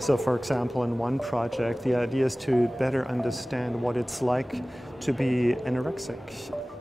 So for example, in one project, the idea is to better understand what it's like to be anorexic.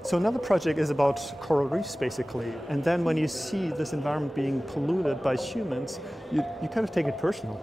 So another project is about coral reefs basically. And then when you see this environment being polluted by humans, you, you kind of take it personal.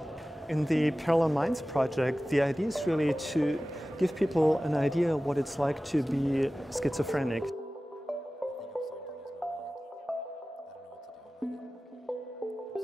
In the Parallel Minds project, the idea is really to give people an idea of what it's like to be schizophrenic.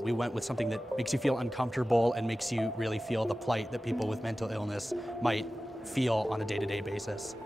We went with something that makes you feel uncomfortable and makes you really feel the plight that people with mental illness might feel on a day-to-day basis.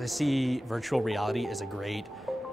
I see virtual reality as a great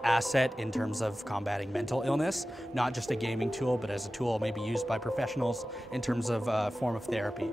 asset in terms of combating mental illness, not just a gaming tool, but as a tool maybe used by professionals in terms of a form of therapy.